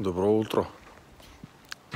Добро утро.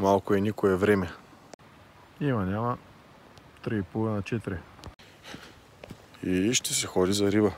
Малко е никое време. Има, няма. 3,5 на 4. И ще се ходи за риба.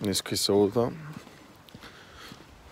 Днеска и селата.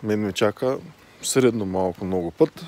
Мен ме чака средно малко много път.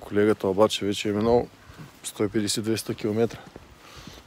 Колегата обаче вече е минал 150-200 км.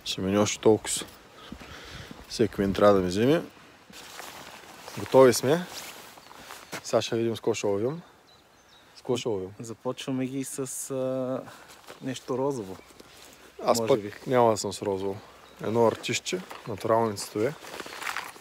Ще мине още толкова. Всеки мен трябва да ми вземе. Готови сме. Сега ще видим с какво ще ловим. Какво ще ловим? Започваме ги с а, нещо розово. Аз Може пък би. няма да съм с розово. Едно артище, натурални цветове.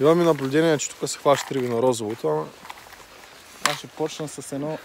Имам и наблюдение, че тук се хващат риби на розовото, ама Аз ще почна с едно,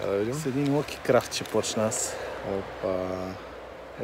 я да видим. с един лъки крафт ще почна аз. Опа,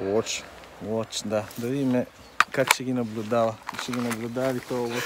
лоч. Лоч, да. Да видим как ще ги наблюдава. Ще ги наблюдава ли този лоч?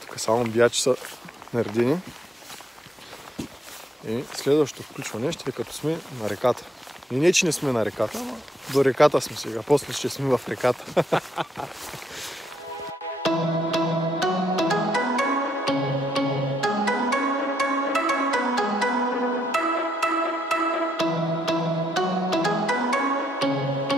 Тук само биячи са наредени. И следващото включване ще е като сме на реката. И не, че не сме на реката, ама до реката сме сега. После ще сме в реката.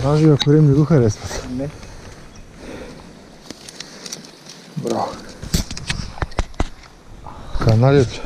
Викаш оранжеви аквариум не го харесват. Не. Браво. Каналието.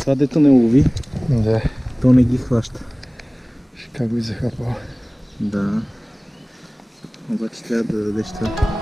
Това дето не лови, Да. то не ги хваща. Как би захапал. Да. Обаче трябва да дадеш това.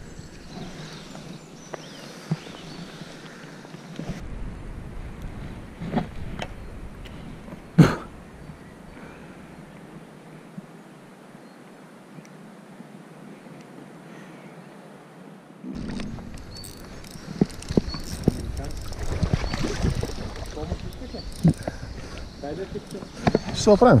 Ще се оправим.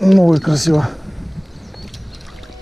Много е красива.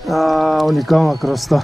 А, уникална красота.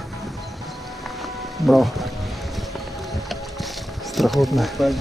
Браво. Страхотна е. Това е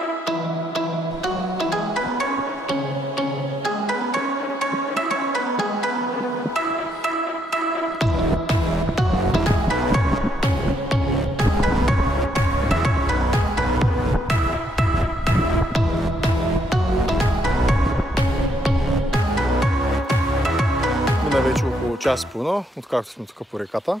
е. Мина вече около час и половина, откакто сме тук по реката.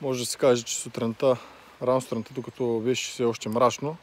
Може да се каже, че сутринта, рано сутринта, докато беше все още мрачно,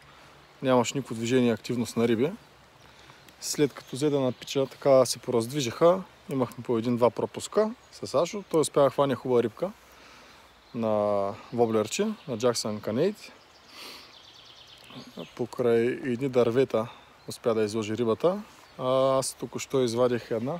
нямаш никакво движение и активност на риби. След като взе да напича, така се пораздвижиха. Имахме по един-два пропуска с Ашо. Той успя да хване хубава рибка на воблерче, на Jackson Canade. Покрай едни дървета успя да изложи рибата. А аз току-що извадих една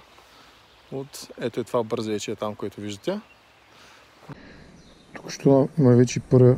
от ето е това бързече е там, което виждате. Тук що има вече първи,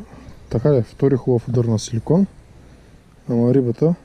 така ли, втори хубав удар на силикон. Ама рибата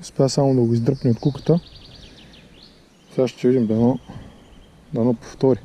успя само да го издръпне от куката. Сега ще видим дано, дано повтори.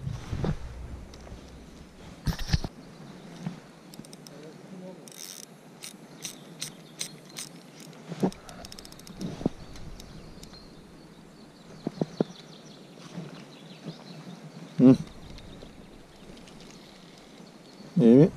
Еми.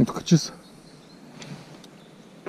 Ето качи се.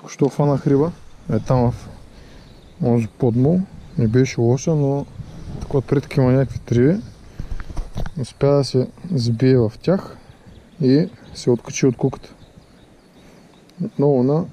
Тук що фанах риба. Е там в може подмол. Не беше лоша, но тук отпред има някакви триви. Успя да се забие в тях и се откачи от куката. Отново на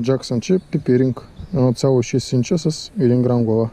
Джаксънче пипиринг 1,6 инча с 1 грам глава.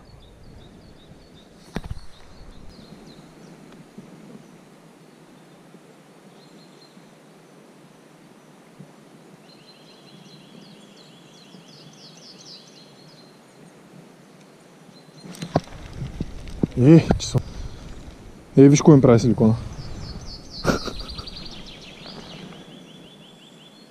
Е, че съм. Е, виж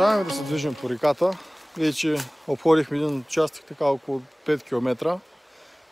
Продължаваме да се движим по реката. Вече обходихме един участък така около 5 км.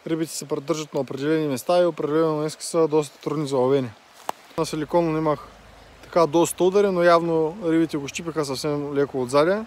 Рибите се придържат на определени места и определено днес са доста трудни за ловени. На силиконно имах така доста удари, но явно рибите го щипаха съвсем леко отзади.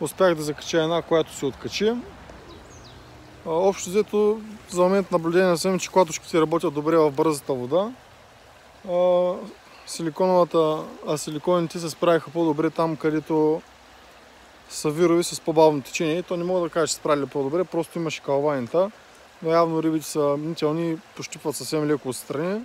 Успях да закача една, която се откачи. Общо взето за момент наблюдение съм, че клаточките работят добре в бързата вода. Силиконовата, а силиконите се справиха по-добре там, където са вирови с по-бавно течение. То не мога да кажа, че се справили по-добре, просто имаше калванита. Но явно рибите са мнителни и пощипват съвсем леко отстрани.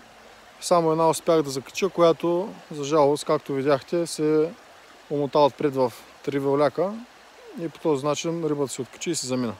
Само една успях да закача, която, за жалост, както видяхте, се омота отпред в три вълляка и по този начин рибата се откачи и се замина.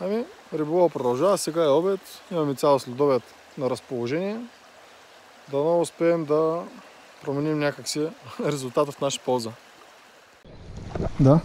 Ами, риболова продължава, сега е обед, имаме цял следобед на разположение. Дано успеем да променим някакси резултата в наша полза. Да.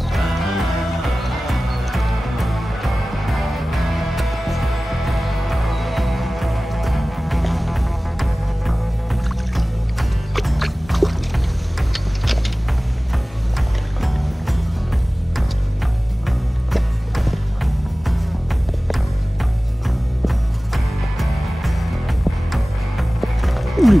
Ули.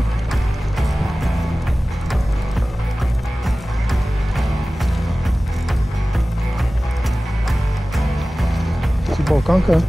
Балканка.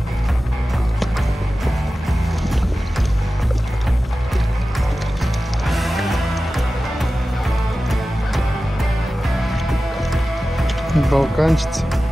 Балканщица.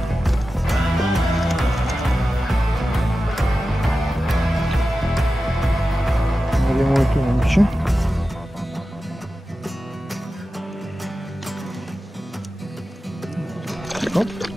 Nope.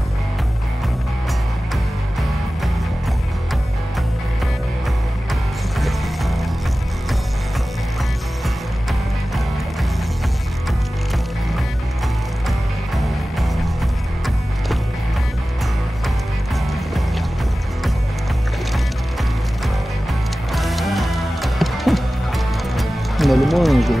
Моинги,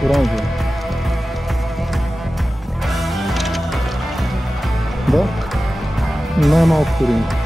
Суранги. Да? Нема no,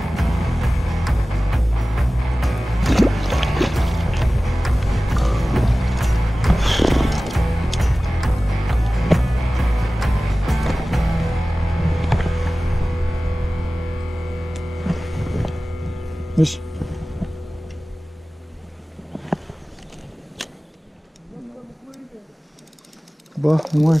Бах мой.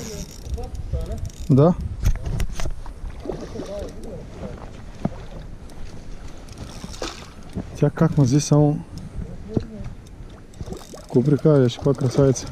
Да. Тя как мази само... Какво прикажеш, каква красавица.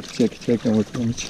чекай, чекай, чекай, от помочь.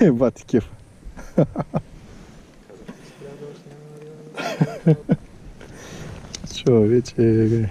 Єба таке. Чоловіче.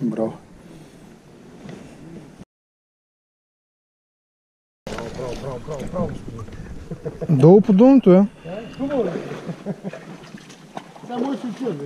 Браво. Браво, браво, браво, браво. Долу подумав, то я. Само ще чуеш.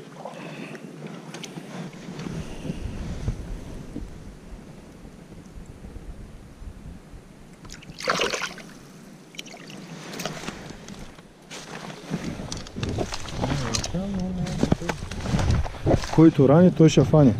Който рани, той ще фане.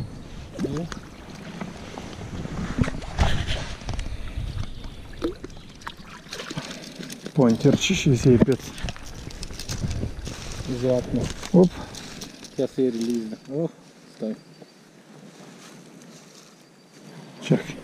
Поинтерчи 65. Златно. Оп. Тя се е релизна. Ох, стой. Чакай.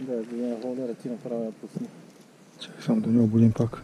Да, за да холдера ти направя да пусни. Чакай само да не обудим пак.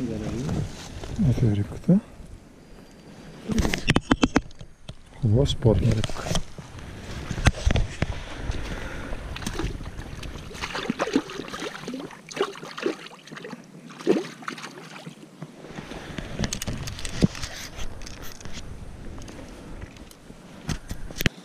Да, да, да. Ето е рибката. Хубава спортна рибка.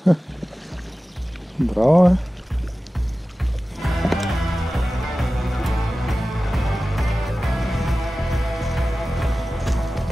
Ха. Браво, е.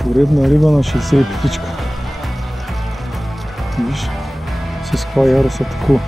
Поребна риба на 65-тичка. Видишь, се схваярă să tcu.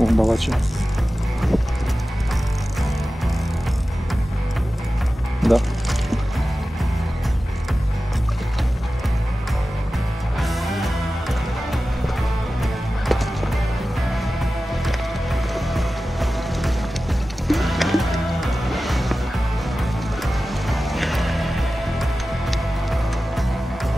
О, балачи.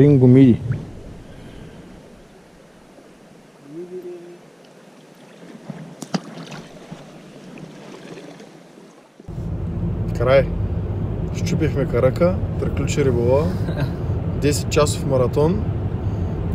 Ринго миди. Край. Щупихме карака, приключи риболова. 10 часов маратон.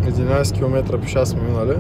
11 км пеша сме минали.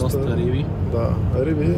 Доста риби. Да, риби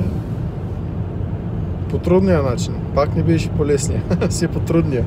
по трудния начин. Пак не беше по-лесния, си по трудния.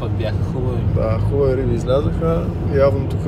Пък бяха хубави. Да, хубави риби излязаха. Явно тук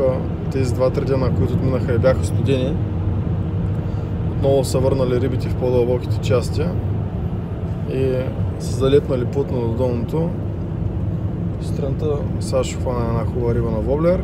тези 2-3 дена, които отминаха и бяха студени, отново са върнали рибите в по-дълбоките части и са залепнали плътно до долното. Сутринта Сашо хвана една хубава риба на воблер.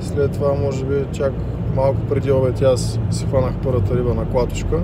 След това, може би, чак малко преди обед аз си хванах първата риба на клатушка.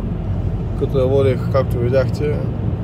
Като я водех, както видяхте,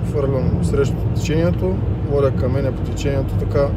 фърлям срещу течението, водя към мене по течението, така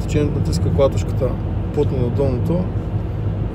течението натиска клатушката плътно на дъното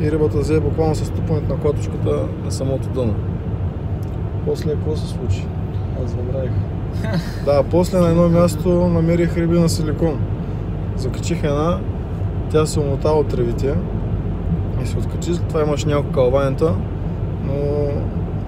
и рибата взе буквално с ступането на клатушката на самото дъно. После какво се случи? Аз забравих. да, после на едно място намерих риби на силикон. Закачих една, тя се омота от тревите и се откачи, това имаш няколко калванета, но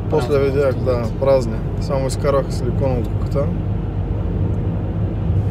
после видях, да, празни. Само изкарвах силикона от куката.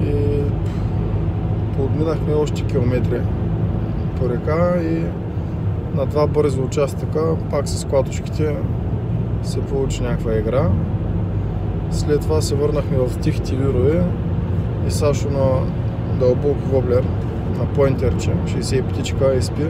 И подминахме още километри по река и на два бързи участъка, пак с клатушките, се получи някаква игра. След това се върнахме в тихите вирове и Сашо на дълбок воблер на поинтерче, 65-тичка изпи,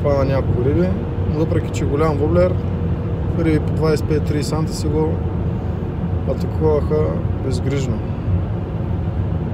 хвана няколко риби, въпреки че голям воблер, риби по 25-30 санта си го атакуваха безгрижно.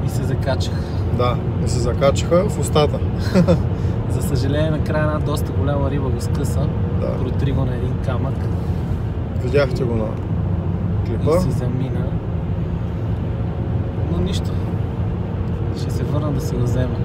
И се закачах. Да, и се закачаха в устата. За съжаление, накрая една доста голяма риба го скъса. Да. Протри го на един камък Видяхте го на клипа. и си замина. Но нищо. Ще се върна да си го взема.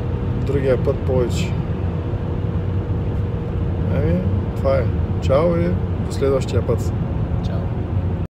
Другия път повече. Еми, това е. Чао и до следващия път.